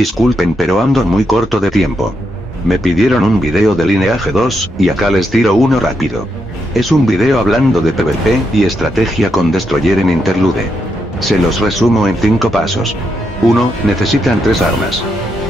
Disculpen pero ando muy corto de tiempo. Me pidieron un video de lineaje 2, y acá les tiro uno rápido. Es un video hablando de PvP y estrategia con Destroyer en Interlude. Se los resumo en 5 pasos. 1. Necesitan 3 armas.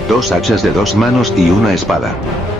Dos hachas de dos manos y una espada.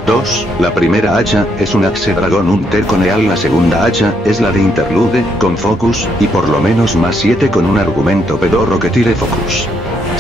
2. La primera hacha, es un Axe Dragón Hunter con EAL La segunda hacha, es la de Interlude, con Focus, y por lo menos más 7 con un argumento pedorro que tire Focus.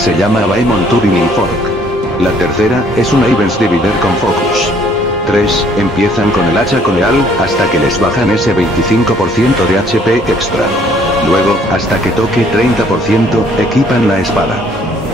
Se llama Baemon Turing Fork. La tercera, es un Ivens Divider con Focus. 3. Empiezan con el hacha con EAL, hasta que les bajan ese 25% de HP extra. Luego, hasta que toque 30%, equipan la espada.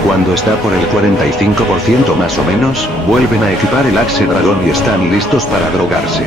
Cuando está por el 45% más o menos, vuelven a equipar el Axe Dragón y están listos para drogarse.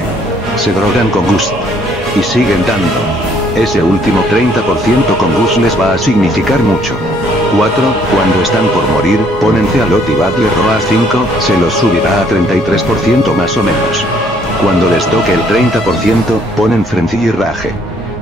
Se drogan con Gus. Y siguen dando. Ese último 30% con Gus les va a significar mucho. 4. Cuando están por morir, ponen Cealot y Battle Roa 5, se los subirá a 33% más o menos. Cuando les toque el 30%, ponen Frenzy y Rage.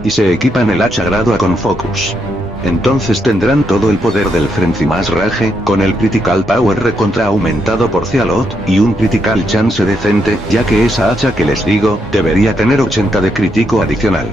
Y se equipan el hacha gradua con Focus. Entonces tendrán todo el poder del Frenzy más Rage, con el Critical Power recontra aumentado por Cealot, y un Critical Chance decente, ya que esa hacha que les digo, debería tener 80 de crítico adicional.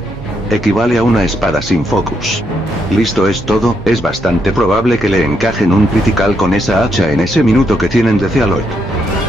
Equivale a una espada sin focus. Listo es todo, es bastante probable que le encajen un critical con esa hacha en ese minuto que tienen de Cealot.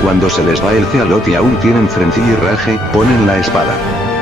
Cuando se les va el Cealot y aún tienen Frenzy y Rage, ponen la espada.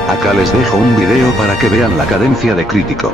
Acá les dejo un video para que vean la cadencia de crítico.